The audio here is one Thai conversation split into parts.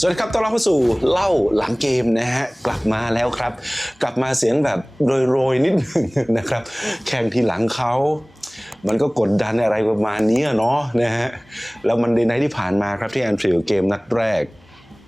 สวัสดีครับต้อนรับเข้าสู่เล่าหลังเกมนะฮะกลับมาแล้วครับ กลับมาเสียงแบบโรยๆนิดหนึ่งนะครับ แข่งที่หลังเขา มันก็กดดันอะไรประมาณนี้เนาะนะฮะแล้วมันในไนท์ที่ผ่านมาครับที่แอนฟิลด์เกมนัดแรก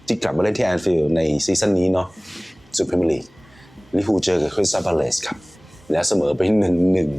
ที่กลับมาเล่นที่แอนฟิลด์ในซีซั่นนี้เนาะสุดพรีเมียร์ลีกลิเวอร์พูเจอกับคริสตัลพาเลสครับและเสมอไปหนึ่งหนึ่ง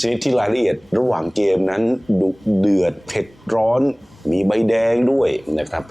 ชนิดที่รายละเอียดระหว่างเกมนั้นดุเดือดเผ็ดร้อน มีใบแดงด้วยนะครับ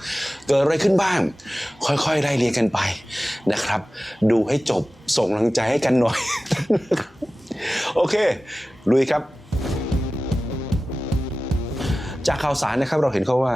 เกิดอะไรขึ้นบ้าง ค่อยๆไล่เรียงกันไปนะครับ ดูให้จบส่งกำลังใจให้กันหน่อย โอเคลุยครับจากข่าวสารนะครับเราเห็นเขาว่า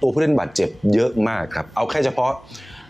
ตัวผู้เล่นบาดเจ็บเยอะมากครับ เอาแค่เฉพาะ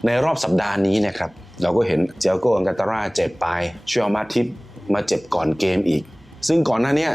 ในรอบสัปดาห์นี้นะครับเราก็เห็นเจลโกอังกาตาร่าเจ็บไปเชลมาทิปมาเจ็บก่อนเกมอีก ซึ่งก่อนหน้านี้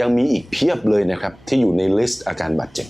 ยังมีอีกเพียบเลยนะครับ ที่อยู่ในลิสต์อาการบาดเจ็บ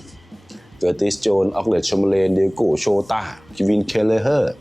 เกอร์ติสโจนออกเลตชมเลนเดโกโชตาคิวินเคเลเฮอร์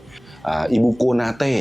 อิบุโกนาเต้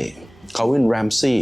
คาวินแรมซี่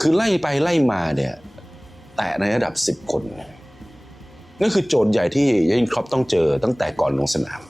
คือไล่ไปไล่มาเนี่ย แตะในระดับ 10 คนนั่นคือโจทย์ใหญ่ที่เยนครอปต้องเจอตั้งแต่ก่อนลงสนาม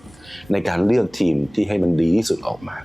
ในการเลือกทีมที่ให้มันดีที่สุดออกมา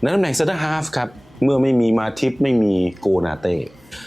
ในตำแหน่งเซนเตอร์ฮาฟครับ เมื่อไม่มีมาทิปไม่มีโกนาเต้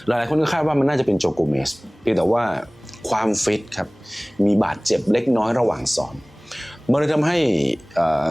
หลายๆคนก็คาดว่ามันน่าจะเป็นโจโกเมสเพียงแต่ว่าความฟิตครับ มีบาดเจ็บเล็กน้อยระหว่างซ้อม มันเลยทำให้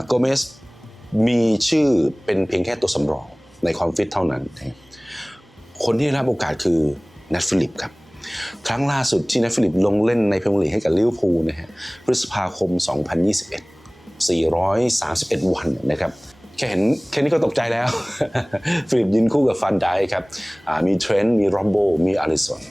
โกเมสมีชื่อเป็นเพียงแค่ตัวสำรองในความฟิตเท่านั้นครับคนที่ได้รับโอกาสคือนัทฟิลิปครับ ครั้งล่าสุดที่นัทฟิลิปลงเล่นในพรีเมียร์ลีกให้กับลิเวอร์พูลนะฮะพฤษภาคม 2021 431 วันนะครับแค่เห็นแค่นี้ก็ตกใจแล้ว ฟิลิปยืนคู่กับฟันไดค์ครับมีเทรนต์มีโรบโบมีอาริสัน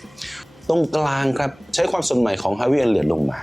ตรงกลางครับ ใช้ความสนใหม่ของฮาวิเอลเลียดลงมา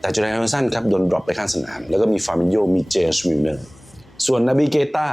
แต่จูเลียนสันครับโดนดรอปไปข้างสนาม แล้วก็มีฟาร์มินโยมีเจมส์มิลเนอร์ส่วนนาบิเกต้า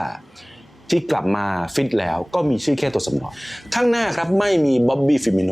ที่กลับมาฟิตแล้วก็มีชื่อแค่ตัวสำรอง ข้างหน้าครับไม่มีบ๊อบบี้ฟิมิโน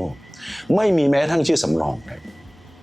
ไม่มีแม้ทั่งชื่อสำรองครับ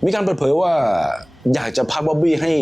มีการเปิดเผยว่าอยากจะพักบ๊อบบี้ให้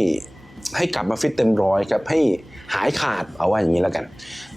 ให้กลับมาฟิตเต็มร้อยครับให้หายขาดเอาว่าอย่างนี้แล้วกัน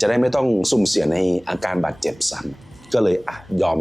จะได้ไม่ต้องสุ่มเสี่ยงในอาการบาดเจ็บซ้ำก็เลยอะยอม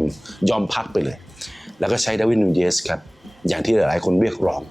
ยอมพักไปเลย แล้วก็ใช้ดาวินนูเยสครับอย่างที่หลายๆคนเรียกร้อง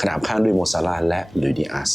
ขนาบข้างด้วยโมซาลาและลุยดิอาส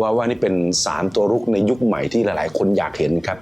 ว่าว่านี่เป็น 3 ตัวรุกในยุคใหม่ที่หลาย ๆ คนอยากเห็นครับ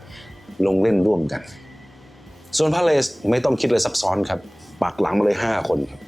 ลงเล่นร่วมกัน ส่วนพาเลสไม่ต้องคิดเลยซับซ้อนครับปักหลังมาเลย 5 คนครับ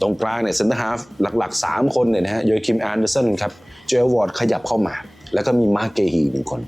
ตรงกลางเนี่ยเซนเตอร์ฮาฟหลัก ๆ 3 คนเนี่ยนะฮะโยคิมแอนเดอร์สันครับเจอวอร์ดขยับเข้ามา แล้วก็มีมาร์เกฮีหนึ่งคน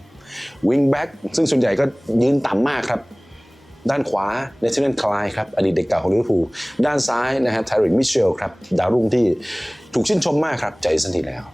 วิงแบ็กซึ่งส่วนใหญ่ก็ยืนต่ำมากครับ ด้านขวาเนเธอร์แลนด์คลายครับ อดีตเด็กเก่าของลิเวอร์พูลด้านซ้ายนะฮะไทริกมิเชลครับ ดาวรุ่งที่ ถูกชื่นชมมากครับใจสันทีแล้ว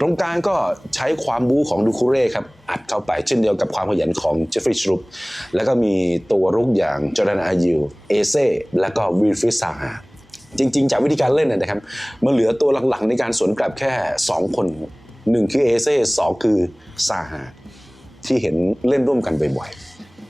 ตรงกลางก็ใช้ความบู๊ของดูคูเร่ครับอัดเข้าไปเช่นเดียวกับความขยันของเจฟฟรีย์ชรุปแล้วก็มีตัวรุกอย่างจอร์แดนอายิวเอเซ่และก็วิลฟริดซาฮาจริง ๆ จากวิธีการเล่นนะครับมันเหลือตัวหลักๆในการสวนกลับแค่ 2 คนหนึ่งคือเอเซ่สองคือซาฮาที่เห็นเล่นร่วมกันบ่อย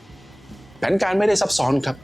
ๆแผนการไม่ได้ซับซ้อนครับ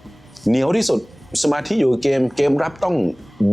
เหนียวที่สุดสมาธิอยู่เกมเกมรับต้อง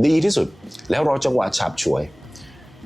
ดีที่สุด แล้วรอจังหวะฉาบฉวย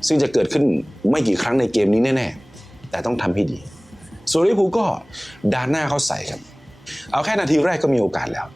ซึ่งจะเกิดขึ้นไม่กี่ครั้งในเกมนี้แน่ๆ แต่ต้องทำให้ดีส่วนลิเวอร์พูลก็ดานหน้าเขาใส่ครับ เอาแค่นาทีแรกก็มีโอกาสแล้ว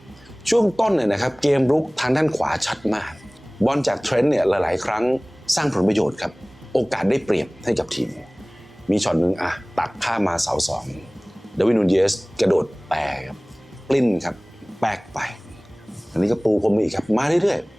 ช่วงต้นเนี่ยนะครับเกมรุกทางด้านขวาชัดมาก บอลจากเทรนต์เนี่ยหลายๆ ครั้งสร้างผลประโยชน์ครับ โอกาสได้เปรียบให้กับทีม มีช็อตหนึ่งอะตักข้ามาเสาสองเดวินูนเยสกระโดดแปรครับปลิ้นครับ แปกไป อันนี้ก็ปูพรมอีกครับ มาเรื่อยๆ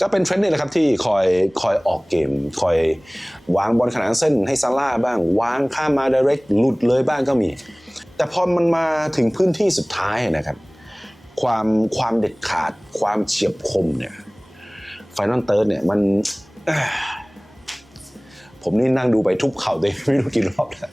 ก็เป็นเทรนด์นี่แหละครับที่คอยคอยออกเกม คอยวางบอลขนานเส้นให้ซาร่าบ้าง วางข้ามมา d ดเรกหลุดเลยบ้างก็มี แต่พอมันมาถึงพื้นที่สุดท้ายนะครับ ความความเด็ดขาดความเฉียบคมเนี่ยไฟนอลเติร์ดเนี่ยมันผมนี่นั่งดูไปทุบเข่าตัวเองไม่รู้กี่รอบแล้ว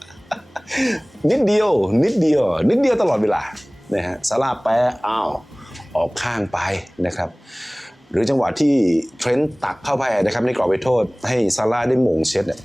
นิดเดียว นิดเดียว นิดเดียวตลอดเวลานะฮะซาร่าแปะอ้าวออกข้างไปนะครับ หรือจังหวะที่เทรนต์ตักเข้าไปนะครับในกรอบไปโทษ ให้ซาร่าได้มงเช็ดเนี่ย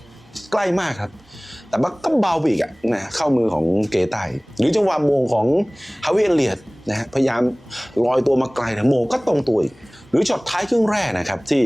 ใกล้มากครับ แต่ว่าก็เบาไปอีกอะนะเข้ามือของเกไตหรือจังหวะโมงของฮาวิเอเลียดนะฮะพยายามลอยตัวมาไกลแต่โมก็ตรงตัวอีกหรือช็อตท้ายครึ่งแรกนะครับที่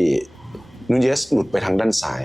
นูเยสหลุดไปทางด้านซ้าย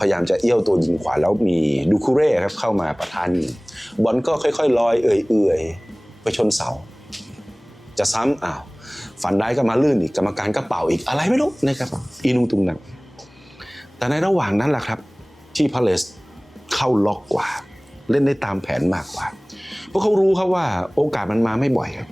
พยายามจะเอี้ยวตัวยิงขวาแล้วมีดูคูเร่ครับเข้ามาประทานยิงบอลก็ค่อยๆลอยเอื่อยๆไปชนเสา จะซ้ำอ้าว ฟันได้ก็มาลื่นอีกกรรมการก็เป่าอีกอะไรไม่รู้นะครับอีนุงตุงนังแต่ในระหว่างนั้นแหละครับ ที่พาเลสเข้าล็อกกว่า เล่นได้ตามแผนมากกว่า เพราะเขารู้ครับว่าโอกาสมันมาไม่บ่อยครับ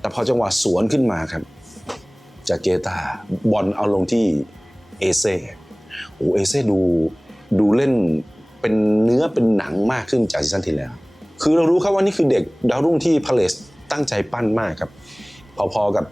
แต่พอจังหวะสวนขึ้นมาครับ จากเกตาบอลเอาลงที่เอเซ่โอ้เอเซ่ดูดูเล่นเป็นเนื้อเป็นหนังมากขึ้นจากซีซั่นที่แล้ว คือเรารู้ครับว่านี่คือเด็กดาวรุ่งที่พาเลสตั้งใจปั้นมากครับ พอๆกับ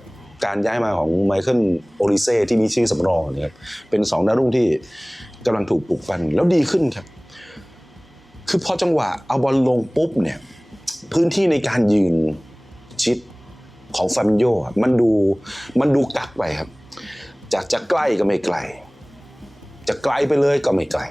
การย้ายมาของไมเคิลโอริเซ่ที่มีชื่อสำรองนะครับเป็นสองดาวรุ่งที่กำลังถูกปลุกปั้นแล้วดีขึ้นครับ คือพอจังหวะเอาบอลลงปุ๊บเนี่ยพื้นที่ในการยืนชิดของฟามินโยะมันดูมันดูกักไปครับ จากจะใกล้ก็ไม่ไกล จะไกลไปเลยก็ไม่ไกล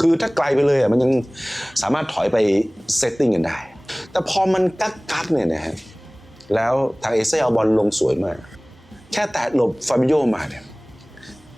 คือถ้าไกลไปเลยอะมันยังสามารถถอยไปเซตติ้งกันได้ แต่พอมันกักกักเนี่ยนะฮะแล้วทางเอเซ่เอาบอลลงสวยมาก แค่แตะหลบฟาบิโยมาเนี่ย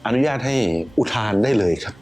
อนุญาตให้อุทานได้เลยครับ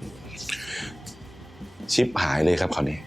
ชิปหายเลยครับคราวนี้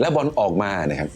และบอลออกมานะครับ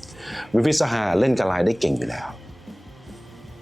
วิฟิสฮาเล่นกระไลได้เก่งอยู่แล้ว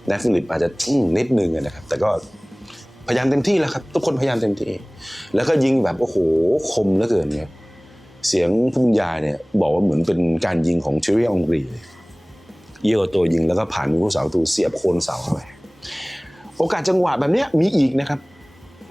แนทฟิลิปอาจจะอืมนิดนึงนะครับ แต่ก็พยายามเต็มที่แล้วครับ ทุกคนพยายามเต็มที่ แล้วก็ยิงแบบโอ้โหคมเหลือเกินครับเสียงผู้บรรยายเนี่ยบอกว่าเหมือนเป็นการยิงของชอรี่องกรีเยี่ยวตัวยิงแล้วก็ผ่านผู้สาประตูเสียบโคนเสาเข้าไป โอกาสจังหวะแบบนี้มีอีกนะครับ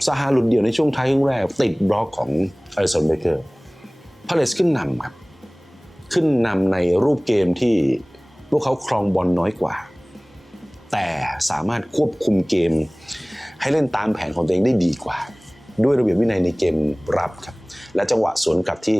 ซาฮาหลุดเดี่ยวในช่วงท้ายครึ่งแรก ติดบล็อกของอลิสันเบเกอร์พาเลสขึ้นนำครับ ขึ้นนำในรูปเกมที่พวกเขาครองบอลน้อยกว่า แต่สามารถควบคุมเกม ให้เล่นตามแผนของตัวเองได้ดีกว่า ด้วยระเบียบวินัยในเกมรับครับ และจังหวะสวนกลับที่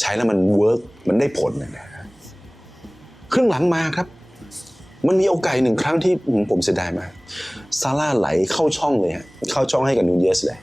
ใช้แล้วมันเวิร์กมันได้ผลนะนะครึ่งหลังมาครับ มันมีโอกาสหนึ่งครั้งที่ผมเสียดายมากซาร่าไหลเข้าช่องเลยฮะเข้าช่องให้กับนูนเยสเลย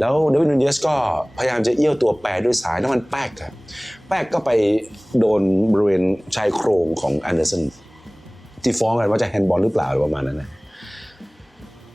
แล้วเดวิดนูนเยสก็พยายามจะเอี้ยวตัวแปรด้วยซ้ายแล้วมันแป๊กครับแป๊กก็ไปโดนบริเวณชายโครงของแอนเดอร์สันที่ฟ้องกันว่าจะแฮนด์บอลหรือเปล่าประมาณนั้นนะ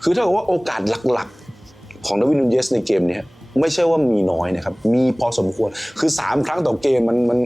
คือถ้าเกิดว่าโอกาสหลักๆ ของเดวิดนูนเยสในเกมนี้ไม่ใช่ว่ามีน้อยนะครับ มีพอสมควร คือ 3 ครั้งต่อเกมมันมัน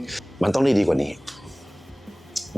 มันต้องได้ดีกว่านี้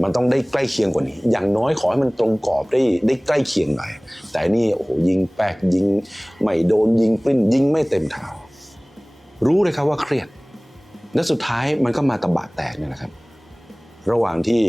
มันต้องได้ใกล้เคียงกว่านี้ อย่างน้อยขอให้มันตรงกรอบได้ได้ใกล้เคียงหน่อย แต่นี่โอ้โหยิงแป๊กยิงไม่โดนยิงปริ้นยิงไม่เต็มเท้ารู้เลยครับว่าเครียด และสุดท้ายมันก็มาตะบะแตกเนี่ยนะครับ ระหว่างที่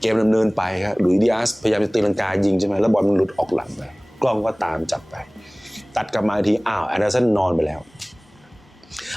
เกมดำเนินไปครับหลุยดิอาสพยายามจะตีลังกายิงใช่ไหมแล้วบอลมันหลุดออกหลังไปกล้องก็ตามจับไป ตัดกลับมาทีอ้าวแอนเดอร์สันนอนไปแล้ว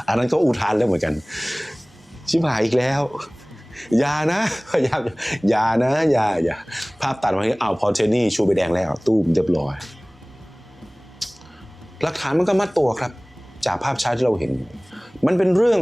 อันนั้นก็อุทานแล้วเหมือนกัน ชิบหายอีกแล้ว อย่านะพยายามอย่านะอย่าอย่าภาพตัดมาให้อ้าพอเทนนี่ชูไปแดงแล้วตู้มเรียบร้อย หลักฐานมันก็มัดตัวครับ จากภาพช้าที่เราเห็น มันเป็นเรื่อง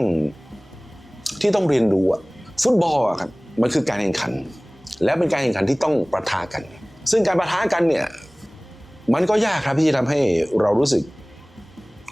ที่ต้องเรียนรู้อะฟุตบอลอะครับมันคือการแข่งขัน และเป็นการแข่งขันที่ต้องประทะกัน ซึ่งการประทะกันเนี่ยมันก็ยากครับที่จะทำให้เรารู้สึก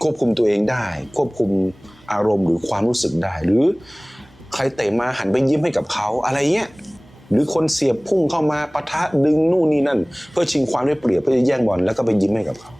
ควบคุมตัวเองได้ ควบคุมอารมณ์หรือความรู้สึกได้หรือ ใครเตะมาหันไปยิ้มให้กับเขาอะไรเงี้ยหรือคนเสียบพุ่งเข้ามาปะทะดึงนู่นนี่นั่น เพื่อชิงความได้เปรียบเพื่อจะแย่งบอลแล้วก็ไปยิ้มให้กับเขา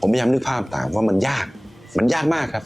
ผมพยายามนึกภาพตามว่ามันยาก มันยากมากครับ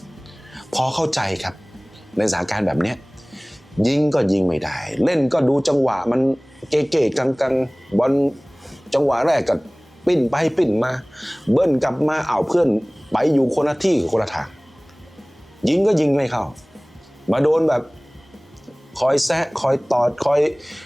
พอเข้าใจครับ ในสถานการณ์แบบเนี้ยยิงก็ยิงไม่ได้ เล่นก็ดูจังหวะมันเก๋ๆกังๆบอลจังหวะแรกก็ปิ้นไปปิ้นมา เบิ้ลกลับมาเอาวเพื่อนไปอยู่คนละที่กับคนละทาง ยิงก็ยิงไม่เข้า มาโดนแบบคอยแซะคอยตอดคอย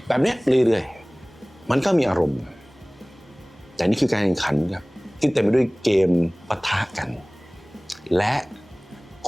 แบบเนี้ยเรื่อยๆ มันก็มีอารมณ์ แต่นี่คือการแข่งขันครับที่เต็มไปด้วยเกมปะทะกัน และ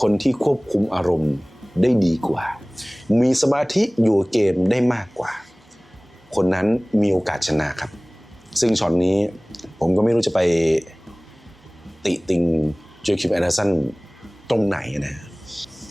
คนที่ควบคุมอารมณ์ได้ดีกว่า มีสมาธิอยู่เกมได้มากกว่า คนนั้นมีโอกาสชนะครับ ซึ่งช็อตนี้ผมก็ไม่รู้จะไปติติงโจคิมแอนเดอร์สันตรงไหนนะ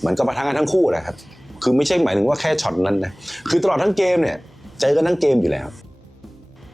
มันก็ประทะกันทั้งคู่แหละครับ คือไม่ใช่หมายถึงว่าแค่ช็อตนั้นนะ คือตลอดทั้งเกมเนี่ยเจอกันทั้งเกมอยู่แล้ว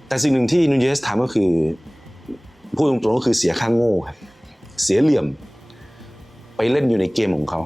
แต่สิ่งหนึ่งที่นูนเยสทำก็คือพูดตรงๆก็คือเสียข้างโง่ครับ เสียเหลี่ยม ไปเล่นอยู่ในเกมของเขา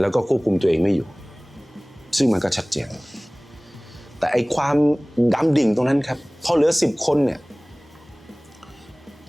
แล้วก็ควบคุมตัวเองไม่อยู่ ซึ่งมันก็ชัดเจน แต่ไอความดำดิ่งตรงนั้นครับ พอเหลือสิบคนเนี่ย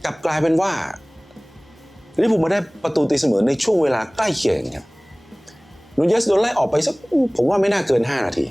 กลับกลายเป็นว่าลิเวอร์พูลมาได้ประตูตีเสมอในช่วงเวลาใกล้เคียงครับ นูเยสโดนไล่ออกไปสักผมว่าไม่น่าเกิน 5 นาที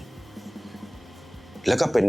แล้วก็เป็น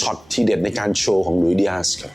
ช็อตทีเด็ดในการโชว์ของหลุยส์ดิอาสครับ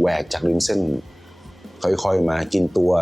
แหวกจากริมเส้น ค่อยๆมากินตัว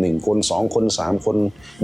หนึ่งคนสองคนสามคน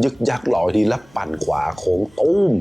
ยึกยักหล่อทีแล้วปั่นขวาโค้งตุ้ม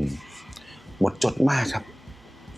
หมดจดมากครับ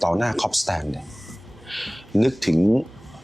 ต่อหน้าคอปสแตนเลยนึกถึง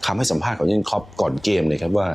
คำให้สัมภาษณ์ของเยนคอปก่อนเกมเลยครับว่า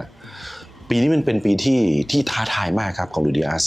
ปีนี้มันเป็นปีที่ที่ท้าทายมากครับของลูดิอัส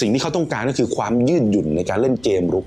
สิ่งที่เขาต้องการก็คือความยืดหยุ่นในการเล่นเกมรุก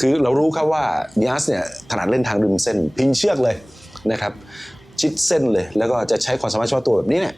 คือเรารู้ครับว่าดิอัสเนี่ยถนัดเล่นทางริมเส้น พิงเชือกเลยนะครับ ชิดเส้นเลย แล้วก็จะใช้ความสามารถเฉพาะตัวแบบนี้เนี่ย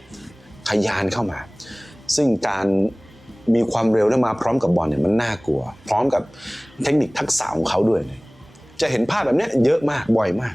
ขยานเข้ามา ซึ่งการมีความเร็วและมาพร้อมกับบอลเนี่ยมันน่ากลัว พร้อมกับเทคนิคทักษะของเขาด้วยเนี่ยจะเห็นภาพแบบนี้เยอะมากบ่อยมาก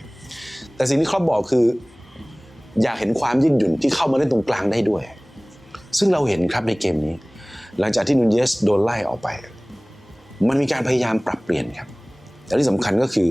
แต่สิ่งที่ครอปบอกคือ อยากเห็นความยืดหยุ่นที่เข้ามาเล่นตรงกลางได้ด้วย ซึ่งเราเห็นครับในเกมนี้ หลังจากที่นูนเยสโดนไล่ออกไป มันมีการพยายามปรับเปลี่ยนครับ แต่ที่สำคัญก็คือ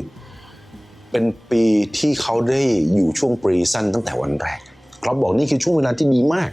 เป็นปีที่เขาได้อยู่ช่วงปรีซันตั้งแต่วันแรกครอปบอกนี่คือช่วงเวลาที่ดีมาก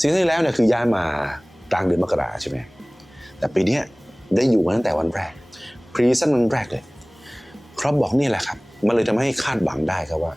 ซีซั่นที่แล้วเนี่ยคือย้ายมากลางเดือนมกราใช่ไหมแต่ปีนี้ได้อยู่มาตั้งแต่วันแรกพรีซันวันแรกเลยครอปบอกนี่แหละครับ มันเลยทำให้คาดหวังได้ครับว่า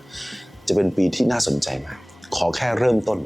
จะเป็นปีที่น่าสนใจมาก ขอแค่เริ่มต้น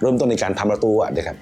เริ่มต้นในการทำประตูอะนะครับ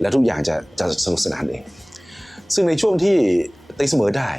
แล้วทุกอย่างจะจะสนุกสนานเอง ซึ่งในช่วงที่ตีเสมอได้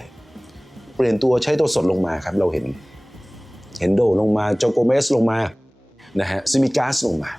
เปลี่ยนตัวใช้ตัวสดลงมาครับ เราเห็นเฮนโดลงมาโจโกเมสลงมานะฮะซิมิกาสลงมา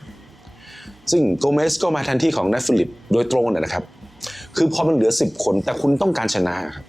ซึ่งโกเมสก็มาแทนที่ของนัทฟิลิปโดยตรงนะครับ คือพอมันเหลือ 10 คนแต่คุณต้องการชนะครับ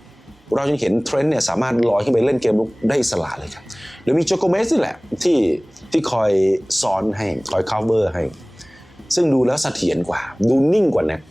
เรายังเห็นเทรนด์เนี่ยสามารถลอยขึ้นไปเล่นเกมลุกได้อิสระเลยครับหรือมีโจโกเมสนี่แหละที่ที่คอยซ้อนให้คอย cover ให้ ซึ่งดูแล้วเสถียรกว่า ดูนิ่งกว่านท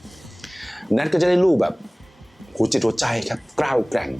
แนทก็จะได้ลูกแบบหัวจิตหัวใจครับกล้าวแกร่ง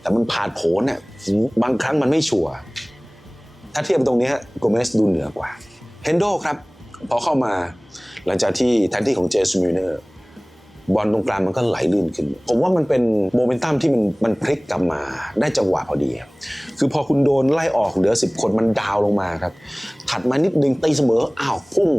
แต่มันผ่านโผนเนี่ยบางครั้งมันไม่ชัวร์ถ้าเทียบตรงนี้โกเมสดูเหนือกว่าเฮนโดครับพอเข้ามาหลังจากที่แทนที่ของเจสมิเนอร์บอลตรงกลางมันก็ไหลลื่นขึ้น ผมว่ามันเป็นโมเมนตัมที่มันมันพลิกกลับมาได้จังหวะพอดี คือพอคุณโดนไล่ออกเหลือ 10 คนมันดาวลงมาครับ ถัดมานิดนึงตีเสมออ้าวพุ่ง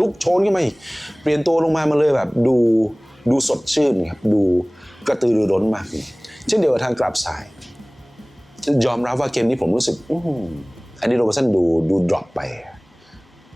ลุกโชนขึ้นมาอีก เปลี่ยนตัวลงมามันเลยแบบดูดูสดชื่นครับดูกระตือรือร้นมาก เช่นเดียวกับทางกลับสาย ยอมรับว่าเกมนี้ผมรู้สึกอืมอันนี้โรเบร์ตสันดูดูดรอปไป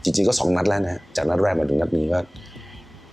จริงๆก็สองนัดแล้วนะฮะจากนัดแรกมาถึงนัดนี้ก็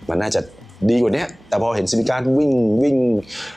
มันน่าจะดีกว่านี้แต่พอเห็นซิมิการวิ่งวิ่ง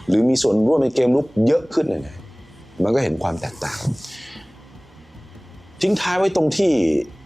หรือมีส่วนร่วมในเกมลุกเยอะขึ้นเนี่ยมันก็เห็นความแตกต่าง ทิ้งท้ายไว้ตรงที่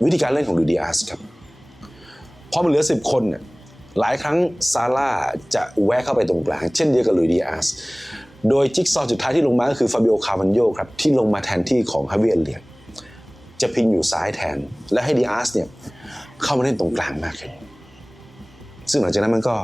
วิธีการเล่นของดูดีอาร์สครับ พอมันเหลือ 10 คนเนี่ยหลายครั้งซาร่าจะแวะเข้าไปตรงกลาง เช่นเดียวกับลุยดีอาร์สโดยจิ๊กซอว์สุดท้ายที่ลงมาก็คือฟาบิโอคาวันโยครับที่ลงมาแทนที่ของฮาวิเอลเลียนจะพิงอยู่ซ้ายแทน และให้ดีอาร์สเนี่ยเข้ามาเล่นตรงกลางมากขึ้นซึ่งหลังจากนั้นมันก็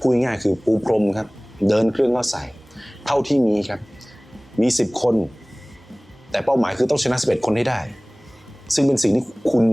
พูดง่ายคือปูพรมครับ เดินเครื่องก็ใส่ เท่าที่มีครับ มี 10 คน แต่เป้าหมายคือต้องชนะ 11 คนให้ได้ ซึ่งเป็นสิ่งที่คุณ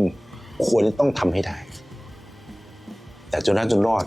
ควรจะต้องทำให้ได้ แต่จนนั้นจนรอด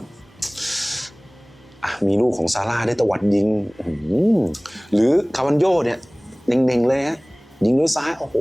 อมีลูกของซาร่าได้ตวัดยิง หรือคาวันโยเนี่ยเน่งๆเลยฮะยิงด้วยซ้าย โอ้โห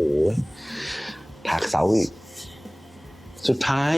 ถากเสาอีก สุดท้าย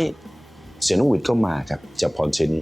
เสียนกหวิดก็มาครับจากพรเชนี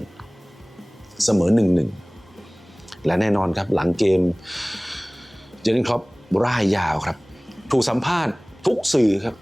เสมอหนึ่งหนึ่งและแน่นอนครับหลังเกม เจนนิครอปร่ายยาวครับ ถูกสัมภาษณ์ทุกสื่อครับ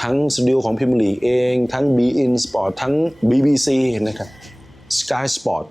ทั้งสตูดิโอของพิมลีเอง ทั้ง b i n Sport ทั้ง BBC นะครับ Sky Sport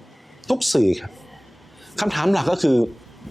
ทุกสื่อครับคำถามหลักก็คือ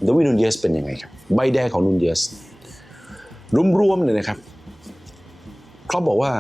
เดวินูนเยสเป็นยังไงครับ ใบแดงของนูนเยสรวมๆเลยนะครับเขาบอกว่า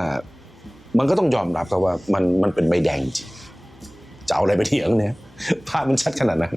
มันก็ต้องยอมรับครับว่ามันมันเป็นใบแดงจริงจะเอาอะไรไปเถียงเนี่ยภาพมันชัดขนาดนั้น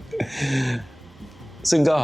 ซึ่งก็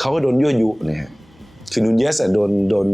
เขาก็โดนยั่วยุเนะฮะคือนูนเยสอะโดนโดน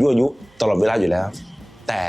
ยั่วยุ ลอดเวลาอยู่แล้ว แต่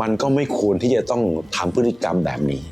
มันก็ไม่ควรที่จะต้องทำพฤติกรรมแบบนี้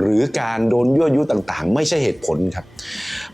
หรือการโดนยั่วยุต่างๆ ไม่ใช่เหตุผลครับ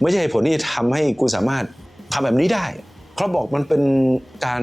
ไม่ใช่เหตุผลที่จะทำให้คุณสามารถทำแบบนี้ได้เขาบอกมันเป็นการ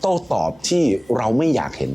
โต้ตอบที่เราไม่อยากเห็น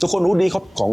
ทุกคนรู้ดีครับของ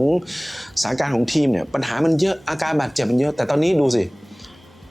สถานการณ์ของทีมเนี่ยปัญหามันเยอะอาการบาดเจ็บมันเยอะ แต่ตอนนี้ดูสิ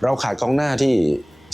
เราขาดกองหน้าที่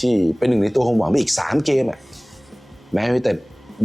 ที่เป็นหนึ่งในตัวของหวังไปอีก 3 เกมอะแม้แต่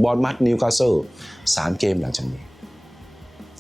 บอลมัดนิวคาสเซิลสามเกมหลังจากนี้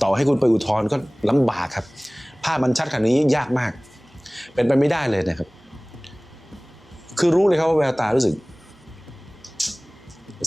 ต่อให้คุณไปอุทธรณ์ก็ลำบากครับ ภาพมันชัดขนาดนี้ยากมาก เป็นไปไม่ได้เลยนะครับ คือรู้เลยครับว่าแววตารู้สึก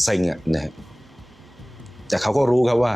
เซ็งอะนะฮะแต่เขาก็รู้ครับว่า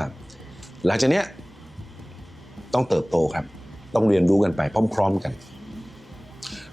หลังจากเนี้ยต้องเติบโตครับ ต้องเรียนรู้กันไปพร้อม ๆกัน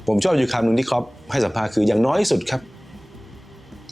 ผมชอบอยู่คำหนึ่งที่ครอปให้สัมภาษณ์คืออย่างน้อยที่สุดครับ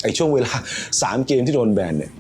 ไอ้ช่วงเวลา 3 เกมที่โดนแบนเนี่ย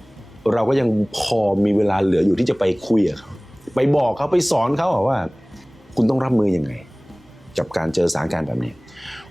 เราก็ยังพอมีเวลาเหลืออยู่ที่จะไปคุยกับเขาไปบอกเขาไปสอนเขาว่า คุณต้องรับมือยังไง กับการเจอสถานการณ์แบบนี้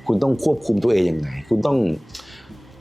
คุณต้องควบคุมตัวเองยังไง คุณต้อง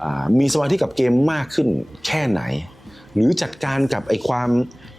อมีสมาธิกับเกมมากขึ้นแค่ไหน หรือจัดการกับไอ้ความ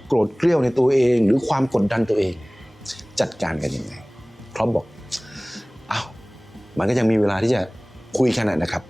โกรธเกรี้ยวในตัวเอง หรือความกดดันตัวเอง จัดการกันยังไงครอปบอกอ้าวมันก็ยังมีเวลาที่จะคุยขนาดนะครับ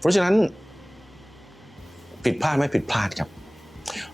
เพราะฉะนั้น ผิดพลาดไม่ผิดพลาดครับ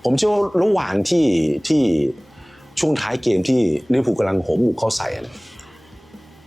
ผมเชื่อว่าระหว่างที่ที่ช่วงท้ายเกมที่ลิเวอร์พูลกำลังโหมบุกเข้าใส่นะ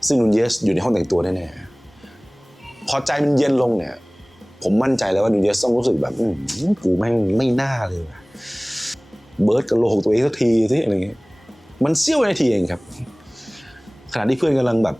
ซึ่งนูนเยสอยู่ในห้องแต่งตัวแน่ๆพอใจมันเย็นลงเนี่ย ผมมั่นใจแล้วว่านูนเยสต้องรู้สึกแบบอืมกูแม่งไม่น่าเลยว่ะเบิร์ดกระโหลกตัวเองสักทีสิอะไรเงี้ยมันเสี้ยวนาทีเองครับ ขณะที่เพื่อนกำลังแบบ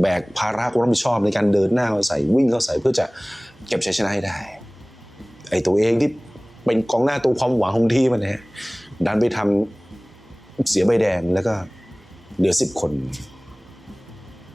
แบกภาระความรับผิดชอบในการเดินหน้าเข้าใส่วิ่งเข้าใส่เพื่อจะเก็บชัยชนะให้ได้ ไอ้ตัวเองที่เป็นกองหน้าตัวความหวังของทีมันเนี่ยดันไปทำเสียใบแดงแล้วก็เหลือสิบคน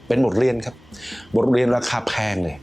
เป็นบทเรียนครับ บทเรียนราคาแพงเลย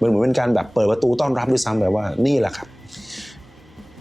มันเหมือนเป็นการแบบเปิดประตูต้อนรับด้วยซ้ำแบบว่านี่แหละครับ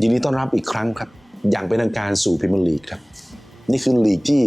ยินดีต้อนรับอีกครั้งครับ อย่างเป็นทางการสู่พรีเมียร์ลีกครับ นี่คือลีกที่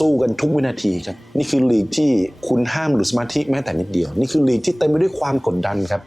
สู้กันทุกวินาทีครับนี่คือลีกที่คุณห้ามหรือสมาธิแม้แต่นิดเดียว นี่คือลีกที่เต็มไปด้วยความกดดันครับ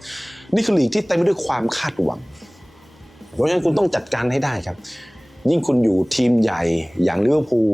นี่คือลีกที่เต็มไปด้วยความคาดหวัง เพราะฉะนั้นคุณต้องจัดการให้ได้ครับ ยิ่งคุณอยู่ทีมใหญ่อย่างลิเวอร์พูล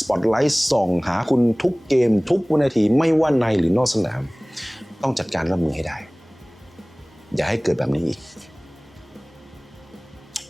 สปอตไลท์ส่องหาคุณทุกเกม ทุกวินาทีไม่ว่าในหรือนอกสนาม ต้องจัดการรับมือให้ได้ อย่าให้เกิดแบบนี้อีก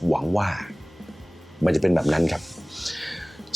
หวังว่ามันจะเป็นแบบนั้นครับ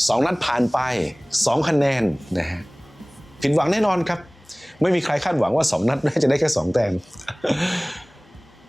สองนัดผ่านไปสองคะแนนนะฮะผิดหวังแน่นอนครับ ไม่มีใครคาดหวังว่าสองนัดน่าจะได้แค่สองแต้ม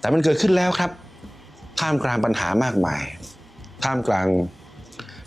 แต่มันเกิดขึ้นแล้วครับ ท่ามกลางปัญหามากมาย ท่ามกลาง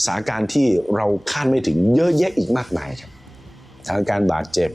สถานการณ์ที่เราคาดไม่ถึงเยอะแยะอีกมากมายครับสถานการณ์บาดเจ็บ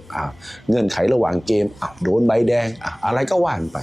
เงื่อนไขระหว่างเกมโดนใบแดงอะอะไรก็ว่านไป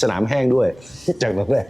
สนามแห้งด้วย จากนั้นแรก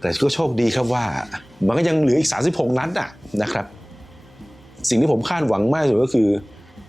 แต่ก็โชคดีครับว่า มันก็ยังเหลืออีก 36 นัดอะนะครับ สิ่งที่ผมคาดหวังมากที่สุดก็คือ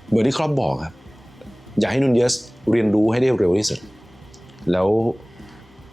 เหมือนที่ครอปบอกครับ อยากให้นุนเยสเรียนรู้ให้ได้เร็วที่สุด แล้ว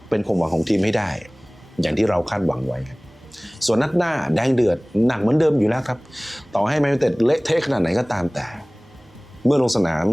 เป็นความหวังของทีมให้ได้ อย่างที่เราคาดหวังไว้ครับส่วนนัดหน้าแดงเดือดหนักเหมือนเดิมอยู่แล้วครับ ต่อให้แมนยูเต็ดเละเทะขนาดไหนก็ตามแต่ เมื่อลงสนาม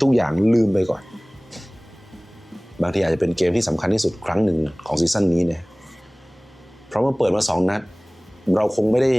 ทุกอย่างลืมไปก่อน บางทีอาจจะเป็นเกมที่สำคัญที่สุดครั้งหนึ่งของซีซั่นนี้เนี่ย เพราะเมื่อเปิดมาสองนัด เราคงไม่ได้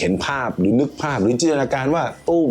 เห็นภาพหรือนึกภาพหรือจินตนาการว่าตุ้ม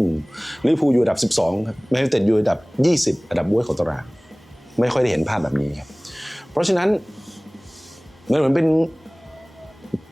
ลิพูอยู่อันดับ 12ครับแมนยูเต็ดอยู่อันดับ 20 อันดับบ้วยของตารางไม่ค่อยได้เห็นภาพแบบนี้ครับ เพราะฉะนั้นมันเหมือนเป็น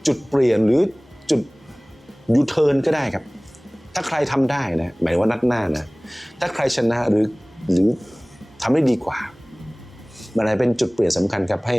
จุดเปลี่ยนหรือจุดยูเทิร์นก็ได้ครับ ถ้าใครทำได้นะหมายว่านัดหน้านะ ถ้าใครชนะหรือหรือทำได้ดีกว่า มันอาจจะเป็นจุดเปลี่ยนสำคัญครับให้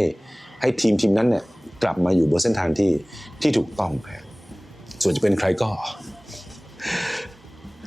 ให้ทีมทีมนั้นเนี่ย กลับมาอยู่บนเส้นทางที่ที่ถูกต้องครับส่วนจะเป็นใครก็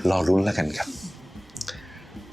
รอรุ้นแล้วกันครับ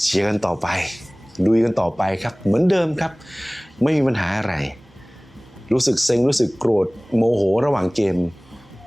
เชียร์กันต่อไปลุยกันต่อไปครับ เหมือนเดิมครับ ไม่มีปัญหาอะไร รู้สึกเซ็งรู้สึกโกรธโมโหระหว่างเกม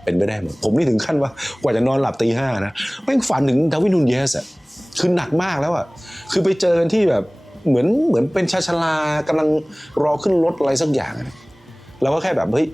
เป็นไปได้หมดผมนี่ถึงขั้นว่ากว่าจะนอนหลับตีห้านะแม่งฝันถึงดาวินูนเยสอะคือหนักมากแล้วอะคือไปเจอกันที่แบบเหมือนเหมือนเป็นชาชลากำลังรอขึ้นรถอะไรสักอย่างอะ เราก็แค่แบบเฮ้ย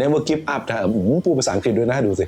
never give up นะผมพูดภาษาอังกฤษด้วยนะดูสิ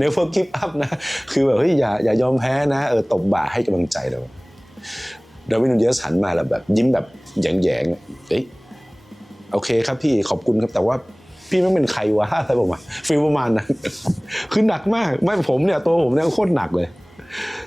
never give up นะ คือแบบเฮ้ยอย่าอย่ายอมแพ้นะเออตบบ่าให้กำลังใจเราดาวินนูเยสหันมาแล้วแบบยิ้มแบบแยงๆเอ้ยโอเคครับพี่ขอบคุณครับแต่ว่าพี่ไม่เป็นใครวะอะไรประมาณฟีลประมาณนั้นคือหนักมาก ไม่ผมเนี่ยตัวผมเนี่ยโคตรหนักเลย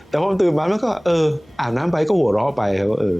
แต่พอตื่นมาแล้วก็เอออาบน้ำไปก็หัวเราะไปครับว่าเออ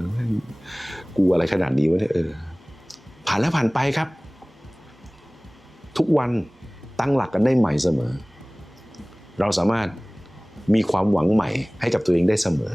กูอะไรขนาดนี้วะเนี่ยเออานแล้วผ่านไปครับ ทุกวันตั้งหลักกันได้ใหม่เสมอ เราสามารถมีความหวังใหม่ให้กับตัวเองได้เสมอ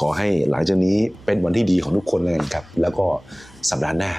ขอให้หลังจากนี้เป็นวันที่ดีของทุกคนแล้วกันครับ แล้วก็สัปดาห์หน้า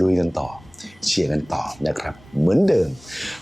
ลุยกันต่อ ชียร์กันต่อนะครับ เหมือนเดิม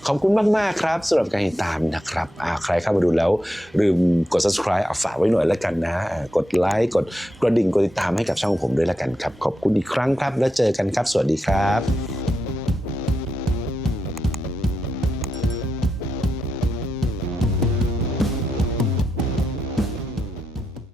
ขอบคุณมาก ๆ ครับสำหรับการติดตามนะครับอาใครเข้ามาดูแล้วลืมกด subscribe เอาฝากไว้หน่อยแล้วกันนะกดไลค์กดกระดิ่งกดติดตามให้กับช่องผมด้วยแล้วกันครับ ขอบคุณอีกครั้งครับ แล้วเจอกันครับ สวัสดีครับ